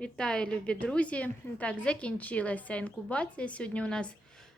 Вітаю, любі друзі. Так, закінчилася інкубація. Сьогодні у нас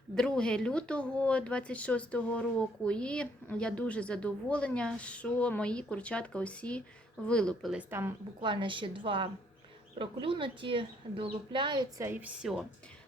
2 лютого 26 року, і я дуже задоволена, що мої курчатка усі вилупились. Там буквально ще два проклюнуті, долупляються і все.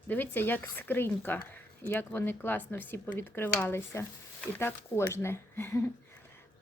Дивіться, як скринька, як вони класно всі повідкривалися. І так кожне.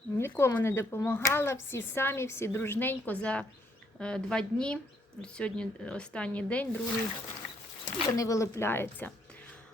Нікому не допомагала, всі самі, всі дружненько за е, два дні. Сьогодні останній день, другий, вони вилупляються.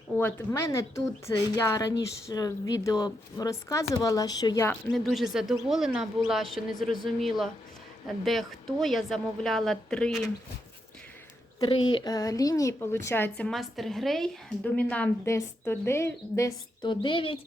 От, в мене тут е, я раніше в відео розказувала, що я не дуже задоволена була, що не зрозуміла, де хто. Я замовляла три, три е, лінії, виходить, Мастер Грей, домінант D109, D109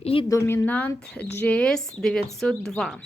і домінант GS 902.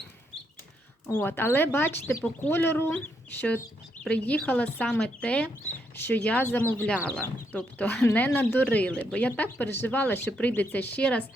От, але бачите по кольору, що приїхало саме те, що я замовляла. Тобто не надурили. Бо я так переживала, що прийдеться ще раз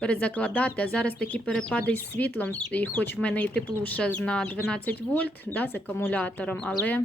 перезакладати. А зараз такі перепади з світлом, і хоч в мене і теплуша на 12 вольт да, з акумулятором, але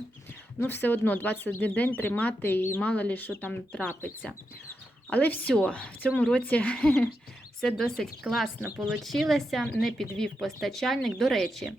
ну, все одно 21 день тримати і мало ли що там трапиться. Але все, в цьому році все досить класно вийшло, не підвів постачальник. До речі,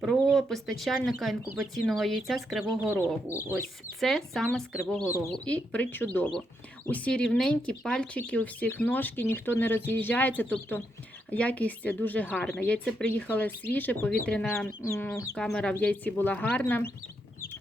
про постачальника інкубаційного яйця з Кривого Рогу. Ось це саме з Кривого Рогу. І причудово. Усі рівненькі, пальчики, у всіх ножки, ніхто не роз'їжджається, тобто якість дуже гарна. Яйце приїхало свіже, повітряна камера в яйці була гарна.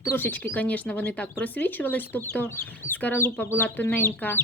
Трошечки, звісно, вони так просвічувались, тобто скаралупа була тоненька.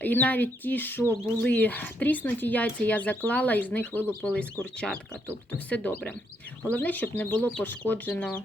І навіть ті, що були тріснуті яйця, я заклала і з них вилупились курчатка. Тобто все добре. Головне, щоб не було пошкоджено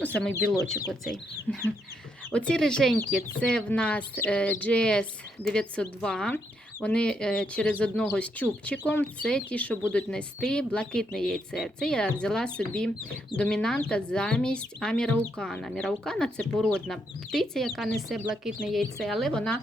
ну, саме білочок оцей. Оці риженькі це в нас е, GS 902. Вони е, через одного з чубчиком. Це ті, що будуть нести блакитне яйце. Це я взяла собі домінанта замість аміраукана. Міраукана це породна птиця, яка несе блакитне яйце, але вона.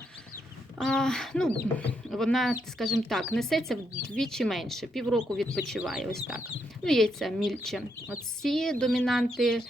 А, ну, вона, скажімо так, несеться вдвічі менше, півроку відпочиває. Ось так. Ну, яйця мільче. Оці домінанти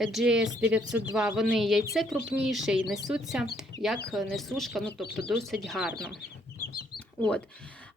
GS 902, вони яйце крупніше і несуться як несушка, ну, тобто досить гарно. От.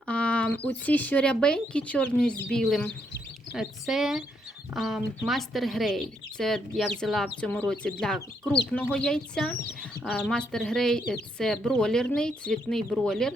А, оці що рябенькі, чорні з білим, це Мастер Грей. Це я взяла в цьому році для крупного яйця. Мастер Грей це бролерний, цвітний бролер.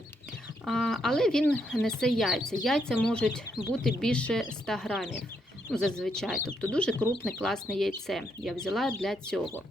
Але він несе яйця. Яйця можуть бути більше 100 грамів. Ну, зазвичай, тобто дуже крупне, класне яйце. Я взяла для цього.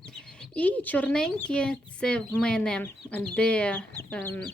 І чорненьке це в мене де. Ем,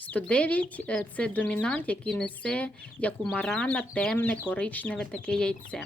109 е, це домінант, який несе, як у марана, темне, коричневе таке яйце.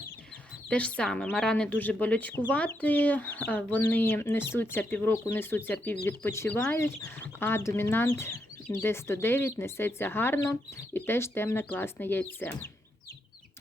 Те ж саме, марани дуже болючкуваті, е, вони несуться півроку, несуться піввідпочивають, а домінант D109 несеться гарно і теж темне класне яйце.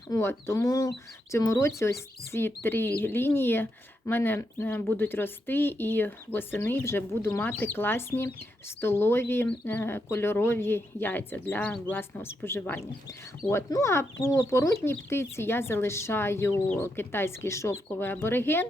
От, Тому в цьому році ось ці три лінії в мене е, будуть рости, і восени вже буду мати класні столові е, кольорові яйця для власного споживання. От. Ну а по породній птиці я залишаю китайський шовковий абориген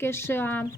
КША.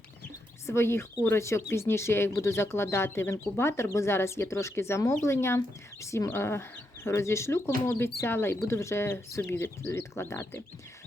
Своїх курочок пізніше я їх буду закладати в інкубатор, бо зараз є трошки замовлення. Всім е, розішлю, кому обіцяла, і буду вже собі відкладати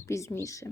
пізніше.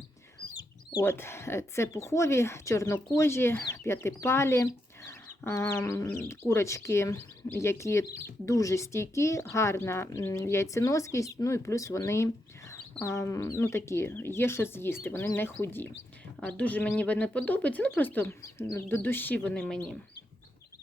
От, Це пухові, чорнокожі, п'ятипалі, курочки, які дуже стійкі, гарна яйценоскість, ну і плюс вони ну такі, є що з'їсти, вони не худі. Дуже мені вони подобаються, ну просто до душі вони мені.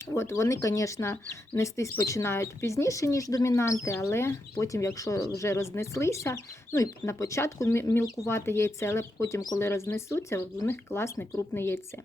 От, Вони, звісно, нестись починають пізніше, ніж домінанти, але потім, якщо вже рознеслися, ну і на початку мілкувати яйце, але потім, коли рознесуться, у них класне крупне яйце.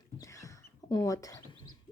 От.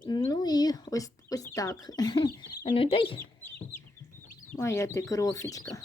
Ну і ось ось так. А ну дай. Моя ти крофічка.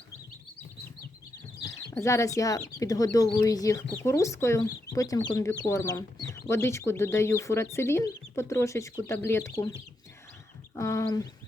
Зараз я підгодовую їх кукурузкою, потім комбікормом. Водичку додаю фурацилін потрошечку таблетку.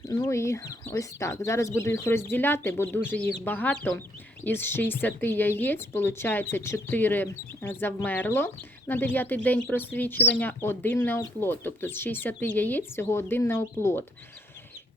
Ну і ось так. Зараз буду їх розділяти, бо дуже їх багато. Із 60 яєць, виходить, 4 завмерло. на 9 день просвічування, один неоплод. Тобто з 60 яєць всього один неоплод.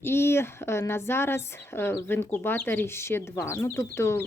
І е, на зараз е, в інкубаторі ще два. Ну, тобто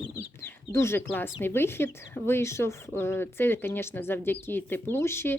дуже класний вихід вийшов. Е, Це, звісно, завдяки теплуші.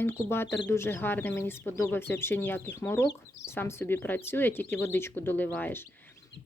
Інкубатор дуже гарний, мені сподобався взагалі ніяких морок. Сам собі працює, тільки водичку доливаєш.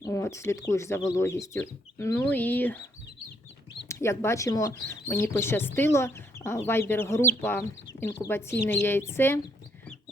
От, слідкуєш за вологістю. Ну і як бачимо, мені пощастило. Вайбер-група інкубаційне яйце.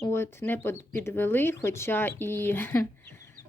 От, не підвели, хоча і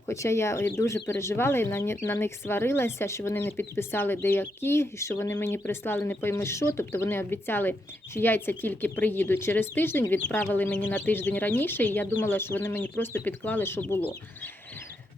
Хоча я дуже переживала і на, них сварилася, що вони не підписали деякі, і що вони мені прислали не пойми що. Тобто вони обіцяли, що яйця тільки приїдуть через тиждень, відправили мені на тиждень раніше, і я думала, що вони мені просто підклали, що було.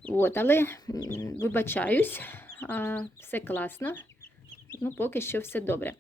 От, але вибачаюсь, все класно. Ну, поки що все добре.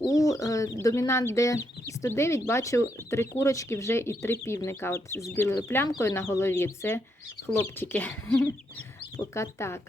У е, домінант Д109 бачу три курочки вже і три півника. От з білою плямкою на голові. Це хлопчики. Поки так.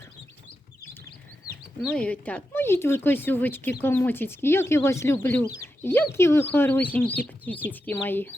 Ну і так. Мої ви косювочки, комотічки, як я вас люблю. Які ви хорошенькі птічечки мої.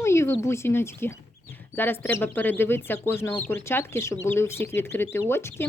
Мої ви бусіночки. Зараз треба передивитися кожного курчатки, щоб були у всіх відкриті очки.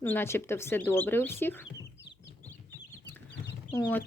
Ну, начебто все добре у всіх. От.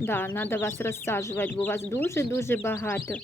Да, треба вас розсаджувати, бо у вас дуже-дуже багато.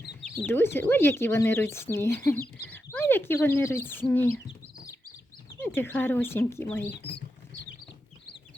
Дуже. Ой, які вони ручні. Ой, які вони ручні. Ти хорошенькі мої.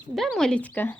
Да, Молечка?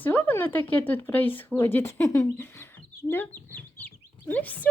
Що воно таке тут происходит? да? Ну все.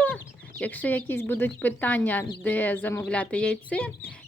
Якщо якісь будуть питання, де замовляти яйце,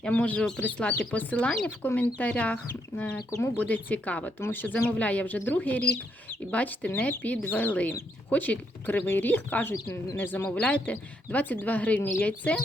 я можу прислати посилання в коментарях, е, кому буде цікаво. Тому що замовляю я вже другий рік і бачите, не підвели. Хоч і кривий ріг, кажуть, не замовляйте. 22 гривні яйце.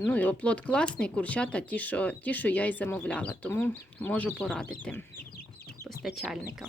Ну і оплот класний, курчата ті, що, ті, що я і замовляла, тому можу порадити постачальникам.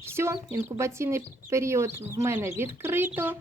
Все, інкубаційний період в мене відкрито.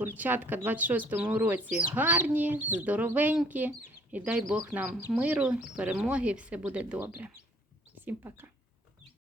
Курчатка в 26-му році гарні, здоровенькі. І дай Бог нам миру, перемоги, і все буде добре. Всім пока.